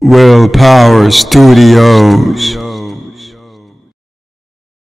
Willpower Studios.